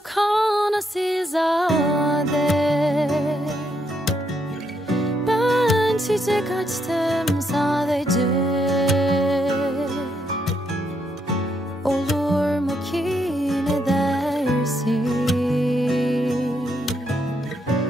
Sübhane sizade. Ben çiçek açtım sadece. Olur mu ki ne dersin?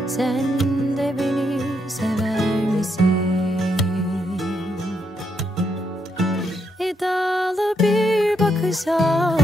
Sen de beni sever misin? Edalı bir bakışa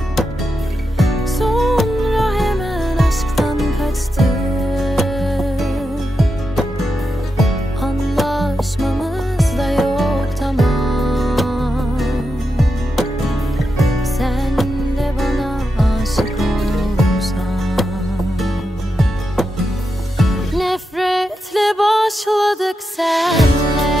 başladık senle.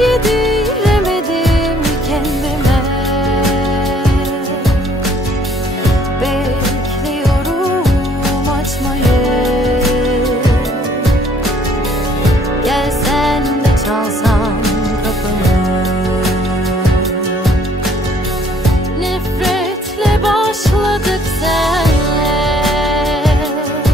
Yediremedim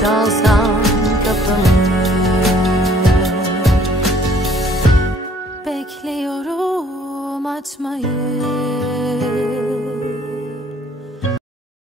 çalsam kapımı. Bekliyorum açmayı.